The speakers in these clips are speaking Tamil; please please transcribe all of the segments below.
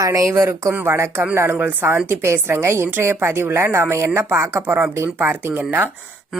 அனைவருக்கும் வணக்கம். நான் உங்கள் சாந்தி பேசுறேங்க. இன்றைய பதிவுல நாம என்ன பார்க்க போறோம் அப்படின்னு பார்த்தீங்கன்னா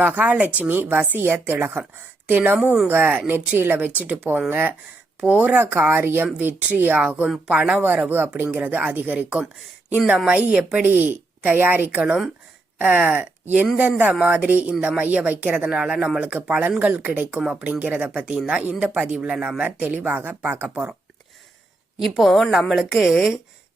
மகாலட்சுமி வசிய திலகம். தினமும் உங்க நெற்றியில வச்சுட்டு போங்க. போற காரியம் வெற்றியாகும். பணவரவு அப்படிங்கிறது அதிகரிக்கும். இந்த மை எப்படி தயாரிக்கணும்? எந்தெந்த மாதிரி இந்த மைய வைக்கிறதுனால நம்மளுக்கு பலன்கள் கிடைக்கும் அப்படிங்கிறத பத்தி தான் இந்த பதிவுல நாம தெளிவாக பார்க்க போறோம். இப்போ நம்மளுக்கு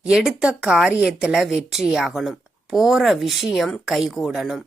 எடுத்த காரியத்துல வெற்றி ஆகணும் போற விஷயம் கைகூடணும்.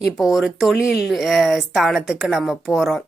இப்போ ஒரு தொழில் ஸ்தானத்துக்கு நம்ம போறோம்.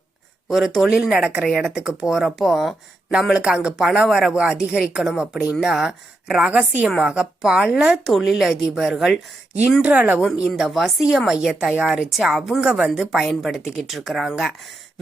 ஒரு தொழில் நடக்கிற இடத்துக்கு போறப்போ நம்மளுக்கு அங்க பண வரவு அதிகரிக்கணும் அப்படின்னா ரகசியமாக பல தொழிலதிபர்கள் இன்றளவும் இந்த வசிய மைய தயாரிச்சு அவங்க வந்து பயன்படுத்திக்கிட்டு இருக்கிறாங்க.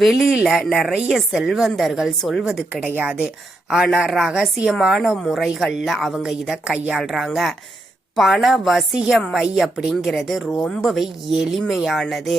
வெளியில நிறைய செல்வந்தர்கள் சொல்வது கிடையாது. ஆனா ரகசியமான முறைகள்ல அவங்க இத கையாள்றாங்க. பண வசிய மை அப்படிங்கிறது ரொம்பவே எளிமையானது.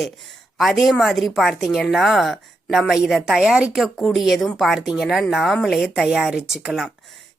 அதே மாதிரி பார்த்தீங்கன்னா நம்ம இதை தயாரிக்கக்கூடியதும் பார்த்தீங்கன்னா நாமளே தயாரிச்சுக்கலாம்.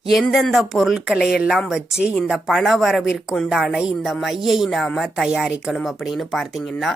எந்தெந்த பொருட்களை எல்லாம் வச்சு இந்த பண வரவிற்குண்டான இந்த மையை நாம தயாரிக்கணும் அப்படின்னு பார்த்தீங்கன்னா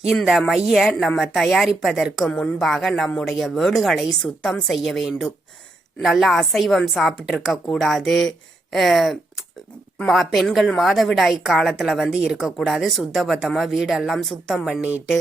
இந்த மைய நம்ம தயாரிப்பதற்கு முன்பாக நம்முடைய வீடுகளை சுத்தம் செய்ய வேண்டும். நல்ல அசைவம் சாப்பிட்டு கூடாது மா பெண்கள் மாதவிடாய் காலத்தில் வந்து இருக்கக்கூடாது. சுத்தபத்தமாக வீடெல்லாம் சுத்தம் பண்ணிட்டு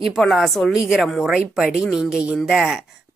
இப்போ நான் சொல்லுகிற முறைப்படி நீங்கள் இந்த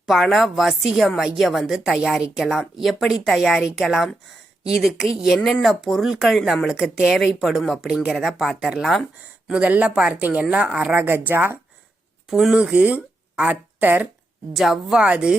பண வசிக மைய வந்து தயாரிக்கலாம். எப்படி தயாரிக்கலாம்? இதுக்கு என்னென்ன பொருட்கள் நம்மளுக்கு தேவைப்படும் அப்படிங்கிறத பார்த்துடலாம் முதல்ல பார்த்தீங்கன்னா அரகஜா புனுகு அத்தர் ஜவ்வாது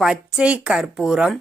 பச்சை கற்பூரம்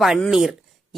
பன்னீர்.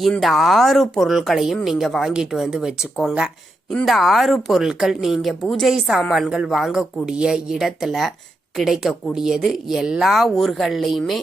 இந்த ஆறு பொருட்களையும் நீங்கள் வாங்கிட்டு வந்து வச்சுக்கோங்க. இந்த ஆறு பொருட்கள் நீங்கள் பூஜை சாமான்கள் வாங்கக்கூடிய இடத்துல கிடைக்கக்கூடியது எல்லா ஊர்கள்லையுமே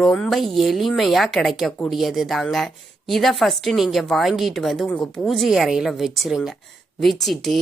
ரொம்ப எளிமையாக கிடைக்கக்கூடியது தாங்க இதை ஃபஸ்ட்டு நீங்கள் வாங்கிட்டு வந்து உங்கள் பூஜை அறையில் வச்சிருங்க. வச்சுட்டு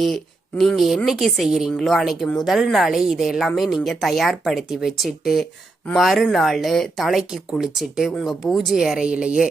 நீங்கள் என்னைக்கு செய்கிறீங்களோ அன்னைக்கு முதல் நாளே இதை எல்லாமே நீங்கள் தயார்படுத்தி வச்சுட்டு மறுநாள் தலைக்கு குளிச்சுட்டு உங்கள் பூஜை அறையிலேயே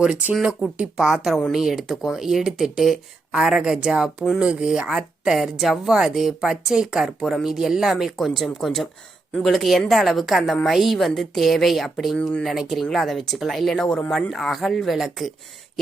ஒரு சின்ன குட்டி பாத்திரம் ஒன்று எடுத்துக்கோங்க எடுத்துட்டு அரகஜா புனுகு அத்தர் ஜவ்வாது பச்சை கற்பூரம் இது எல்லாமே கொஞ்சம் கொஞ்சம். உங்களுக்கு எந்த அளவுக்கு அந்த மை வந்து தேவை அப்படின்னு நினைக்கிறீங்களோ அதை வச்சுக்கலாம். இல்லைன்னா ஒரு மண் அகல் விளக்கு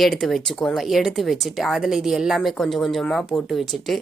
எடுத்து வச்சுக்கோங்க. எடுத்து வச்சுட்டு அதில் இது எல்லாமே கொஞ்சம் கொஞ்சமாக போட்டு வச்சுட்டு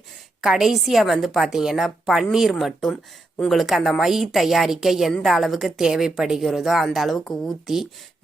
கடைசியாக வந்து பார்த்தீங்கன்னா பன்னீர் மட்டும் உங்களுக்கு அந்த மை தயாரிக்க எந்த அளவுக்கு தேவைப்படுகிறதோ அந்த அளவுக்கு ஊற்றி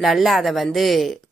நல்லா அதை வந்து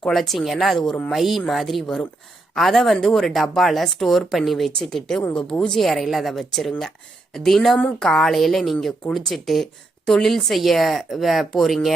குழச்சிங்கன்னா அது ஒரு மை மாதிரி வரும். அதை வந்து ஒரு டப்பால ஸ்டோர் பண்ணி வச்சுக்கிட்டு உங்க பூஜை அறையில அதை வச்சிருங்க. தினமும் காலையில நீங்க குளிச்சுட்டு தொழில் செய்ய போகிறீங்க போறீங்க.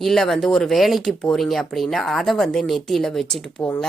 இல்ல வந்து ஒரு வேலைக்கு போறீங்க அப்படின்னா அதை வந்து நெத்தியில வச்சுட்டு போங்க.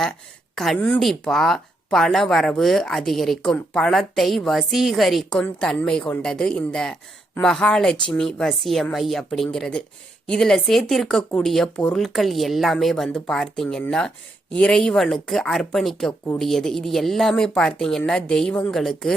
கண்டிப்பா பண வரவு அதிகரிக்கும். பணத்தை வசீகரிக்கும் தன்மை கொண்டது இந்த மகாலட்சுமி வசியமை அப்படிங்கிறது. இதுல சேர்த்திருக்கக்கூடிய பொருட்கள் எல்லாமே வந்து பார்த்தீங்கன்னா இறைவனுக்கு அர்ப்பணிக்க கூடியது இது எல்லாமே பார்த்தீங்கன்னா தெய்வங்களுக்கு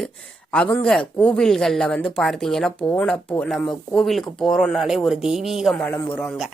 அவங்க கோவில்களில் வந்து பார்த்தீங்கன்னா போனப்போ நம்ம கோவிலுக்கு போறோம்னாலே ஒரு தெய்வீக மனம் வருவாங்க.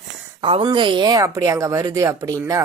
அவங்க ஏன் அப்படி அங்க வருது அப்படின்னா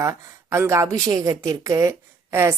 அங்க அபிஷேகத்திற்கு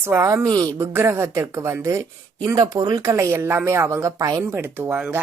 சுவாமி விக்கிரகத்திற்கு வந்து இந்த பொருட்களை எல்லாமே அவங்க பயன்படுத்துவாங்க.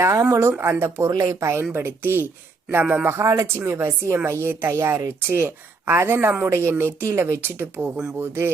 நாமளும் அந்த பொருளை பயன்படுத்தி நம்ம மகாலட்சுமி வசிய மையை தயாரிச்சு அதை நம்முடைய நெத்தியில வச்சுட்டு போகும்போது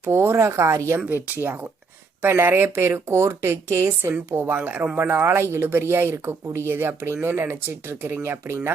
போற காரியம் வெற்றியாகும். இப்ப நிறைய பேர் கோர்ட்டு கேஸ்ன்னு போவாங்க. ரொம்ப நாளா இழுபறியா இருக்கக்கூடியது அப்படின்னு நினைச்சிட்டு இருக்கிறீங்க அப்படின்னா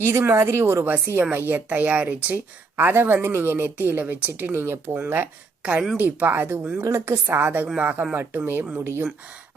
இது மாதிரி ஒரு வசிய மைய தயாரிச்சு அதை வந்து நீங்க நெத்தியில வச்சுட்டு நீங்க போங்க. கண்டிப்பா அது உங்களுக்கு சாதகமாக மட்டுமே முடியும்.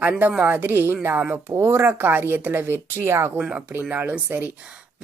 அந்த மாதிரி நாம போற காரியத்துல வெற்றியாகும் அப்படின்னாலும் சரி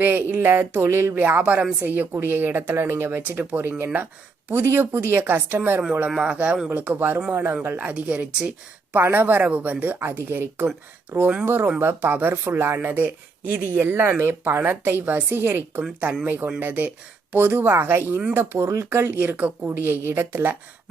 வே இல்ல தொழில் வியாபாரம் செய்யக்கூடிய இடத்துல நீங்க வச்சுட்டு போறீங்கன்னா புதிய புதிய கஸ்டமர் மூலமாக உங்களுக்கு வருமானங்கள் அதிகரிச்சு பணவரவு வந்து அதிகரிக்கும். ரொம்ப ரொம்ப பவர்ஃபுல்லானது இது எல்லாமே பணத்தை வசீகரிக்கும் தன்மை கொண்டது. பொதுவாக இந்த பொருட்கள் இருக்கக்கூடிய இடத்துல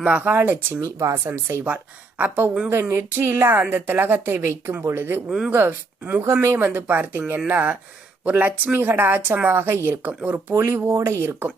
மகாலட்சுமி வாசம் செய்வாள். அப்ப உங்க நெற்றியில அந்த திலகத்தை வைக்கும் பொழுது உங்க முகமே வந்து பார்த்தீங்கன்னா ஒரு லட்சுமி கடாச்சமாக இருக்கும் ஒரு பொலிவோட இருக்கும்.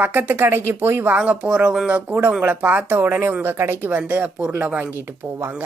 பக்கத்து கடைக்கு போய் வாங்க போறவங்க கூட உங்களை பார்த்த உடனே உங்க கடைக்கு வந்து பொருளை வாங்கிட்டு போவாங்க.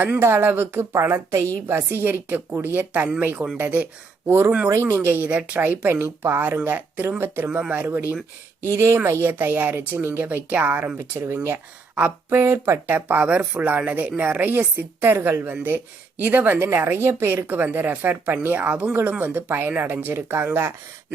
அந்த அளவுக்கு பணத்தை வசீகரிக்கக்கூடிய தன்மை கொண்டது. ஒரு முறை நீங்கள் இதை ட்ரை பண்ணி பாருங்க. திரும்ப திரும்ப மறுபடியும் இதே மைய தயாரித்து நீங்கள் வைக்க ஆரம்பிச்சிருவீங்க. அப்பேற்பட்ட பவர்ஃபுல்லானது நிறைய சித்தர்கள் வந்து இதை வந்து நிறைய பேருக்கு வந்து ரெஃபர் பண்ணி அவங்களும் வந்து பயனடைஞ்சிருக்காங்க.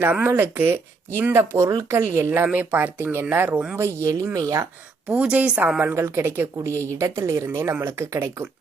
நம்மளுக்கு இந்த பொருட்கள் எல்லாமே பார்த்தீங்கன்னா ரொம்ப எளிமையாக பூஜை சாமான்கள் கிடைக்கக்கூடிய இடத்துல இருந்தே நம்மளுக்கு கிடைக்கும்.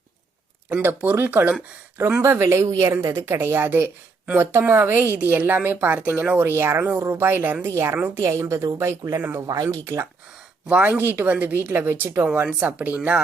இந்த பொருட்களும் ரொம்ப விலை உயர்ந்தது கிடையாது. மொத்தமாகவே இது எல்லாமே பார்த்தீங்கன்னா ஒரு இரநூறு ரூபாயிலேருந்து இரநூத்தி ஐம்பது ரூபாய்க்குள்ளே நம்ம வாங்கிக்கலாம். வாங்கிட்டு வந்து வீட்டில் வச்சுட்டோம் ஒன்ஸ் அப்படின்னா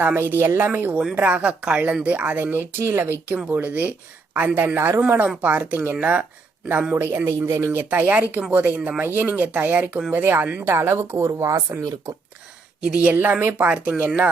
நாம் இது எல்லாமே ஒன்றாக கலந்து அதை நெற்றியில் வைக்கும் பொழுது அந்த நறுமணம் பார்த்தீங்கன்னா நம்முடைய அந்த இந்த நீங்கள் தயாரிக்கும் போதே இந்த மைய நீங்கள் தயாரிக்கும் போதே அந்த அளவுக்கு ஒரு வாசம் இருக்கும். இது எல்லாமே பார்த்தீங்கன்னா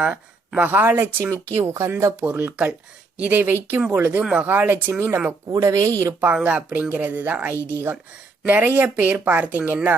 மகாலட்சுமிக்கு உகந்த பொருட்கள் இதை வைக்கும் பொழுது மகாலட்சுமி நம்ம கூடவே இருப்பாங்க அப்படிங்கிறது தான் ஐதீகம். நிறைய பேர் பார்த்தீங்கன்னா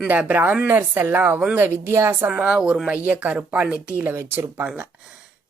இந்த பிராமணர்ஸ் எல்லாம் அவங்க வித்தியாசமா ஒரு மைய கருப்பா நெத்தியில வச்சிருப்பாங்க.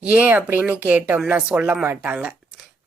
ஏன் அப்படின்னு கேட்டோம்னா சொல்ல மாட்டாங்க.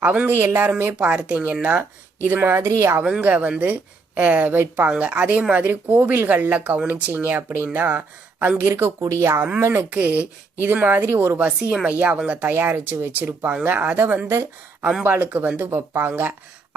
அவங்க எல்லாருமே பார்த்தீங்கன்னா இது மாதிரி அவங்க வந்து அஹ், வைப்பாங்க. அதே மாதிரி கோவில்களில் கவனிச்சிங்க அப்படின்னா அங்கே இருக்கக்கூடிய அம்மனுக்கு இது மாதிரி ஒரு வசிய மைய அவங்க தயாரித்து வச்சிருப்பாங்க. அதை வந்து அம்பாளுக்கு வந்து வைப்பாங்க.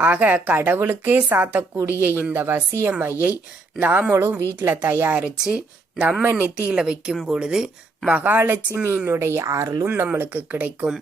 ஆக கடவுளுக்கே சாத்தக்கூடிய இந்த வசிய மையை நாமளும் வீட்டில் தயாரித்து நம்ம நெத்தியில வைக்கும் பொழுது மகாலட்சுமியினுடைய அருளும் நம்மளுக்கு கிடைக்கும்.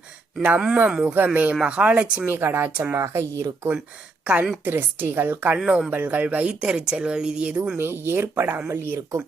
நம்ம முகமே மகாலட்சுமி கடாட்சமாக இருக்கும். கண் திருஷ்டிகள் கண்ணோம்பல்கள் வயிற்றெரிச்சல்கள் இது எதுவுமே ஏற்படாமல் இருக்கும்.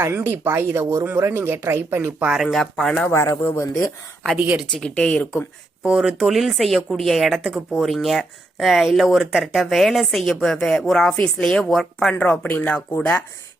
கண்டிப்பாக இதை ஒரு முறை நீங்கள் ட்ரை பண்ணி பாருங்கள் பண வரவு வந்து அதிகரிச்சுக்கிட்டே இருக்கும். இப்போ ஒரு தொழில் செய்யக்கூடிய இடத்துக்கு போகிறீங்க இல்லை ஒருத்தர்கிட்ட வேலை செய்ய வே- ஒரு ஆஃபீஸ்லேயே ஒர்க் பண்ணுறோம் அப்படின்னா கூட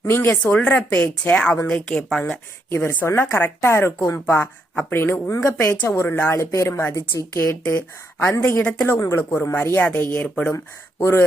நீங்கள் சொல்கிற பேச்சை அவங்க கேட்பாங்க. இவர் சொன்னால் கரெக்டாக இருக்கும்ப்பா அப்படின்னு உங்கள் பேச்சை ஒரு நாலு பேர் மதித்து கேட்டு அந்த இடத்துல உங்களுக்கு ஒரு மரியாதை ஏற்படும். ஒரு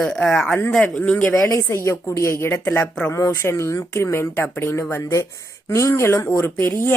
அந்த நீங்கள் வேலை செய்யக்கூடிய இடத்துல ப்ரமோஷன் இன்க்ரிமெண்ட் அப்படின்னு வந்து நீங்களும் ஒரு பெரிய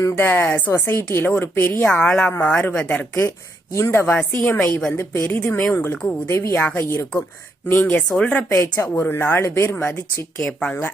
இந்த சொசைட்டியில் ஒரு பெரிய ஆளாக மாறுவதற்கு இந்த வசியமை வந்து பெரிதுமே உங்களுக்கு உதவியாக இருக்கும். நீங்க சொல்ற பேச்ச ஒரு நாலு பேர் மதிச்சு கேட்பாங்க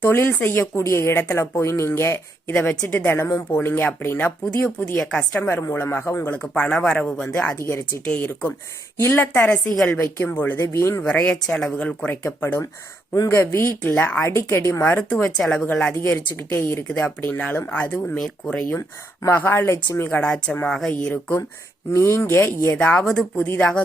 தொழில் செய்யக்கூடிய இடத்துல போய் நீங்க இதை வச்சுட்டு தினமும் போனீங்க அப்படின்னா புதிய புதிய கஸ்டமர் மூலமாக உங்களுக்கு பண வரவு வந்து அதிகரிச்சுட்டே இருக்கும். இல்லத்தரசிகள் வைக்கும் பொழுது வீண் விரய செலவுகள் குறைக்கப்படும். உங்க வீட்டில் அடிக்கடி மருத்துவ செலவுகள் அதிகரிச்சுக்கிட்டே இருக்குது அப்படின்னாலும் அதுவுமே குறையும். மகாலட்சுமி கடாட்சமாக இருக்கும். நீங்க ஏதாவது புதிதாக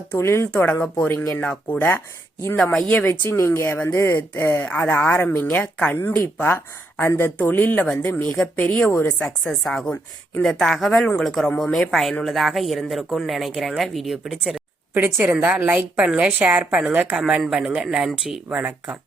தொழில் தொடங்க போறீங்கன்னா கூட இந்த மைய வச்சு நீங்கள் வந்து அதை ஆரம்பிங்க. கண்டிப்பாக அந்த தொழிலில் வந்து மிகப்பெரிய ஒரு சக்ஸஸ் ஆகும். இந்த தகவல் உங்களுக்கு ரொம்பவுமே பயனுள்ளதாக இருந்திருக்கும்னு நினைக்கிறேங்க. வீடியோ பிடிச்சிரு பிடிச்சிருந்தா லைக் பண்ணுங்கள் ஷேர் பண்ணுங்கள் கமெண்ட் பண்ணுங்கள் நன்றி வணக்கம்.